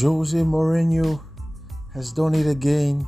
Jose Mourinho has done it again.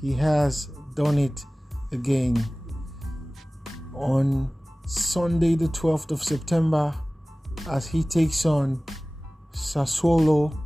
He has done it again. On Sunday, the 12th of September, as he takes on Sassuolo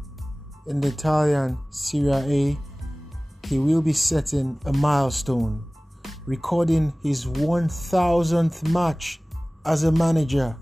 in the Italian Serie A, he will be setting a milestone, recording his 1000th match as a manager.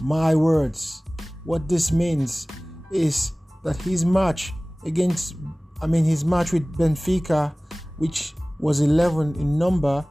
My words, what this means is that his match against, I mean, his match with Benfica, which was 11 in number,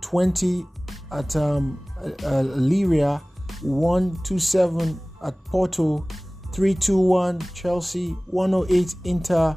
20 at um, uh, Leiria, 127 at Porto, 321 Chelsea, 108 Inter,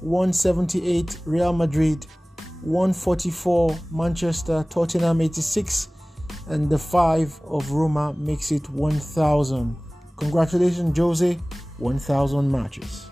178 Real Madrid, 144 Manchester, Tottenham 86, and the 5 of Roma makes it 1000. Congratulations, Jose, 1000 matches.